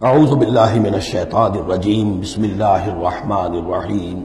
आउज़बिल्लिमिनशैतानरजीम बिस्मिल्लाहिर्रहमानिर्रहीम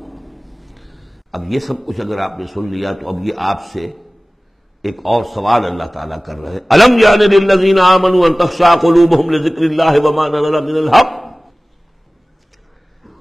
अब ये सब कुछ अगर आपने सुन लिया तो अब ये आपसे एक और सवाल अल्लाह ताला कर रहे हैं। अलम यानजीन आमनु नज़ला मिनल हक़।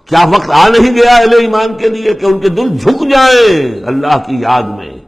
क्या वक्त आ नहीं गया अहले ईमान के लिए कि उनके दिल झुक जाए अल्लाह की याद में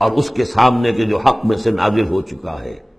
और उसके सामने के जो हक में से नाजिल हो चुका है?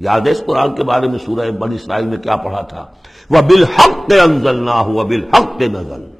याद है इस कुरान के बारे में सूरह बन इसराइल में क्या पढ़ा था? वह बिल हक अंजल ना हुआ बिल हक नजल।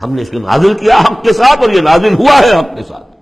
हमने इसको नाजिल किया हक के साथ और यह नाजिल हुआ है हक के साथ।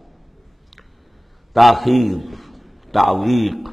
ताखीर, तावीक,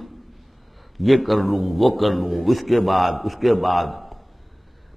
ये कर लूँ, वो कर लूँ उसके बाद उसके बाद।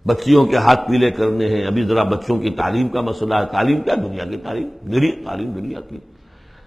बच्चियों के हाथ पीले करने हैं। अभी जरा बच्चों की तालीम का मसला है। तालीम क्या? दुनिया की तालीम निरी तालीम दुनिया की।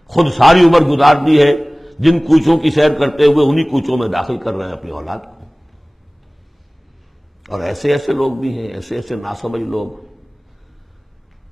खुद सारी उम्र गुजार दी है। जिन कूचों की सैर करते हुए उन्हीं कूचों में दाखिल कर रहे हैं अपनी औलाद को। और ऐसे ऐसे लोग भी हैं, ऐसे ऐसे नासमझ लोग।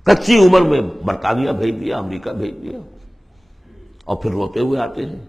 कच्ची उम्र में बरतानिया भेज दिया, अमेरिका भेज दिया। और फिर रोते हुए आते हैं।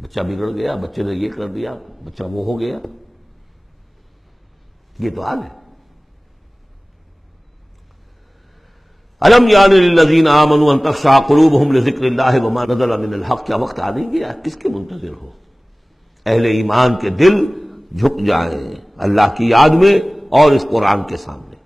बच्चा बिगड़ गया, बच्चे ने ये कर दिया, बच्चा वो हो गया। ये तो हाल है। अलम यानजीन आमनु तख्शा कलूब हम ज़िक्र हक। क्या वक्त आ नहीं गया किसके मुंतजर हो? अहले ईमान के दिल झुक जाए अल्लाह की याद में और इस कुरान के सामने।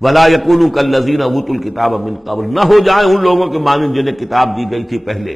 वला यकून कल लजीन अबूतुल किताब अमिन कबल। न हो जाए उन लोगों के मानन जिन्हें किताब दी गई थी पहले।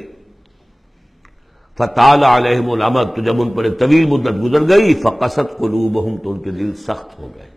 फताल आलमद तो जब उन पर एक तवील मुद्दत गुजर गई, फ़कसत कलूब हम तो उनके दिल सख्त हो गए।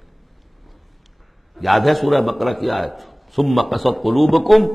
याद है सूरह बकरा की आयत? सुम कसत कलूबकुम,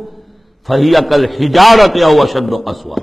फहिया कल हिजारत या अशद कसवा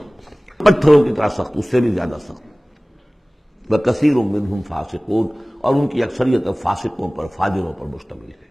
पत्थरों की तरह सख्त, उससे भी ज़्यादा सख्त। वह कसीर मिन फासिकून, और उनकी अक्सरियत फासिकों पर, फाजिरों पर मुश्तमिल है।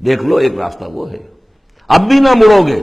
देख लो, एक रास्ता वो है। अब भी ना मुड़ोगे,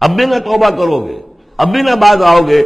अब भी ना तोबा करोगे, अब भी ना बाद आओगे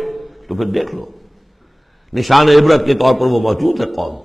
तो फिर देख लो। निशान इबरत के तौर पर वो मौजूद है कौम।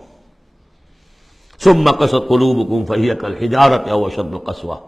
सुम कसत कलूबकुम, फहिया कल हिजारत या अशद कसवा।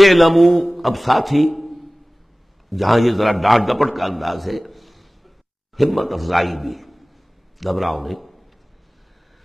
ए लमू अब साथ ही जहाँ ये जरा डांट डपट का अंदाज है, हिम्मत अफजाई भी घबराओ नहीं।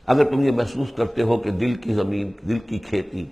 अगर तुम ये महसूस करते हो कि दिल की ज़मीन, दिल की खेती,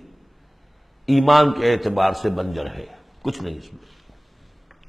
ईमान के एतबार से बंजर है, कुछ नहीं इसमें।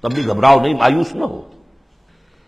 तब भी घबराओ नहीं, मायूस ना हो।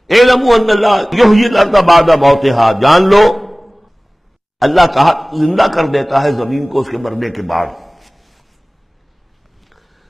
ए लमू अल्लाह बादा मौतेहा, जान लो, अल्लाह कहा, ज़िंदा कर देता है ज़मीन को उसके मरने के बाद।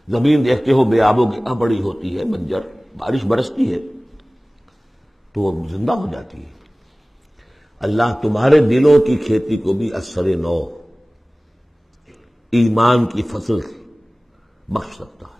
ज़मीन देखते हो बेआबो गिरा बड़ी होती है बंजर बारिश बरसती है तो वो ज़िंदा हो जाती है। अल्लाह तुम्हारे दिलों की खेती को भी असर नौ। ईमान की फ़सल बख्श सकता है।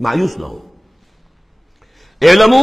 मायूस ना हो। एलमू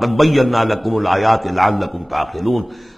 कदबैन्ना लकुम आयात लाल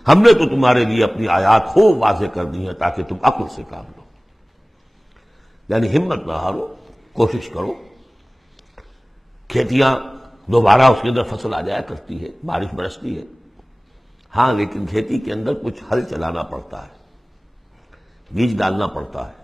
हमने तो तुम्हारे लिए अपनी आयात खूब वाजे कर दी है ताकि तुम अक्ल से काम लो यानी हिम्मत ना हारो, कोशिश करो। खेतियाँ दोबारा उसके अंदर फ़सल आ जाया करती है, बारिश बरसती है। हाँ लेकिन खेती के अंदर कुछ हल चलाना पड़ता है। बीज डालना पड़ता है,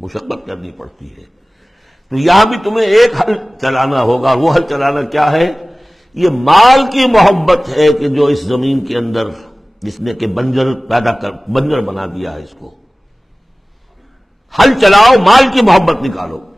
मुशक्कत करनी पड़ती है। तो यहाँ भी तुम्हें एक हल चलाना होगा, वो हल चलाना क्या है? ये माल की मोहब्बत है कि जो इस ज़मीन के अंदर, जिसने के बंजर पैदा कर, बंजर बना दिया है इसको। हल चलाओ, माल की मोहब्बत निकालो।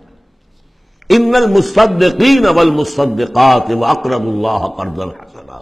इनल मुसद्दीन अवल मुसद्दिकात व अकरबुल्लाह हसना।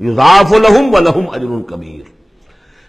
व अजरुल कबीर।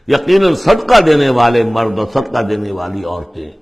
यकीन सदका देने वाले मर्द और सदका देने वाली औरतें,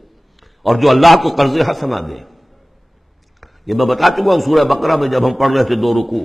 और जो अल्लाह को कर्ज हसना दे। ये मैं बता चुका हूँ सूर्य बकरा में जब हम पढ़ रहे थे दो रुकू।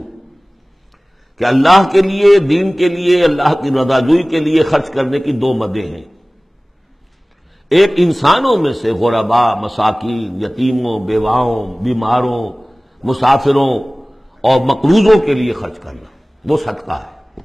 कि अल्लाह के लिए, दीन के लिए, अल्लाह की रजाजुई के लिए खर्च करने की दो मदें हैं। एक इंसानों में से गुरबा, मसाकिन, यतीमों, बेवाओं, बीमारों, मुसाफिरों और मकरूजों के लिए खर्च करना, वो सदका है।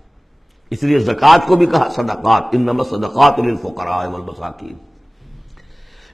इसलिए जक़ात को भी कहा, सदक़ात इन नमक सदक़ात मसाकिन।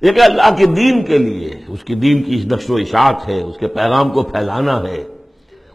एक अल्लाह के दीन के लिए, उसकी दीन की नशो इशात है, उसके पैगाम को फैलाना है,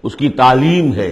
उसकी तालीम है,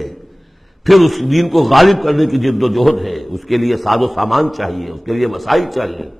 फिर उस दीन को गालिब करने की जिद्दोजहद है, उसके लिए साजो सामान चाहिए, उसके लिए वसाइल चाहिए।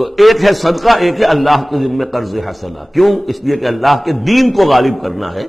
तो एक है सदका, एक है अल्लाह के जिम्मे कर्ज हसना। क्यों? इसलिए कि अल्लाह के दीन को गालिब करना है।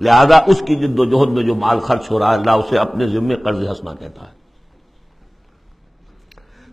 लिहाजा उसकी जिद्दोजहद में जो माल खर्च हो रहा है, अल्लाह उसे अपने जिम्मे कर्ज हंसना कहता है।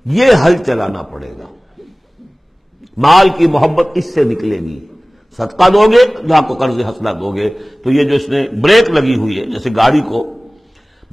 यह हल चलाना पड़ेगा। माल की मोहब्बत इससे निकलेगी। सदका दोगे, अल्लाह को कर्ज हंसना दोगे। तो ये जो इसने ब्रेक लगी हुई है, जैसे गाड़ी को,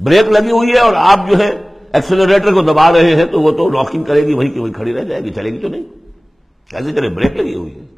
ब्रेक लगी हुई है और आप जो है एक्सेलरेटर को दबा रहे हैं तो वो तो लॉकिंग करेगी, वहीं की वहीं खड़ी रह जाएगी, चलेगी तो नहीं। कैसे चले? ब्रेक लगी हुई है।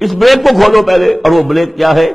इस ब्रेक को खोलो पहले, और वो ब्रेक क्या है?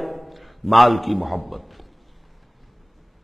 माल की मोहब्बत।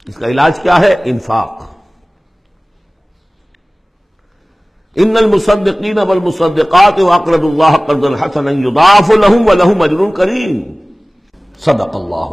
इसका इलाज क्या है? इंफाक। इन मुसद्दीन अवल मुसद्दक़ात वाकरदुल्लाह कर्दल हसन युदाफ लहम व अजरुल करीम। सदक अल्लाह